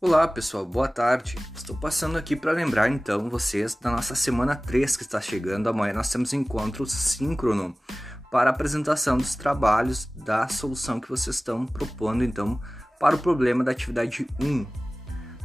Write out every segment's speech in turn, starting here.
Olá pessoal, boa tarde. Estou passando aqui para lembrar então vocês da nossa semana 3 que está chegando. Amanhã nós temos encontro síncrono para apresentação dos trabalhos da solução que vocês estão propondo então para o problema da atividade 1.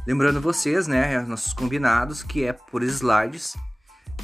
Lembrando vocês, né, nossos combinados que é por slides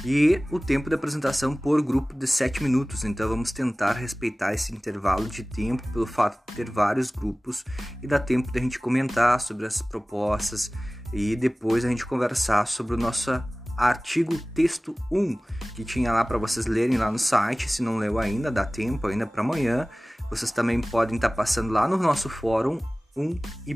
e o tempo de apresentação por grupo de 7 minutos. Então vamos tentar respeitar esse intervalo de tempo pelo fato de ter vários grupos e dar tempo de a gente comentar sobre as propostas e depois a gente conversar sobre o nosso artigo texto 1 que tinha lá para vocês lerem lá no site. Se não leu ainda, dá tempo ainda para amanhã. Vocês também podem estar tá passando lá no nosso fórum 1 e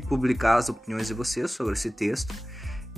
publicar as opiniões de vocês sobre esse texto.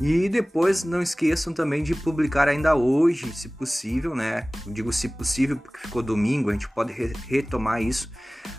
E depois não esqueçam também de publicar ainda hoje, se possível, né? Eu digo se possível porque ficou domingo, a gente pode re retomar isso,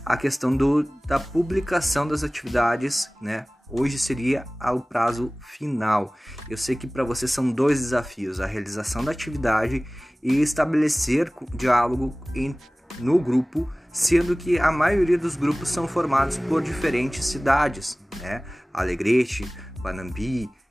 a questão do, da publicação das atividades, né? Hoje seria o prazo final. Eu sei que para você são dois desafios: a realização da atividade e estabelecer diálogo em, no grupo, sendo que a maioria dos grupos são formados por diferentes cidades, né? Alegrete, Banambi, uh,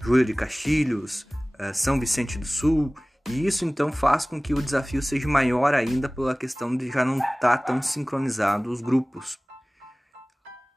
Júlio de Castilhos, uh, São Vicente do Sul, e isso então faz com que o desafio seja maior ainda pela questão de já não estar tá tão sincronizado os grupos.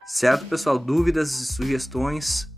Certo, pessoal? Dúvidas e sugestões,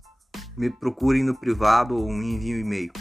me procurem no privado ou enviem um e-mail.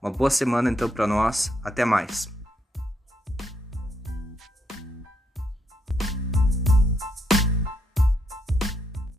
Uma boa semana então para nós. Até mais.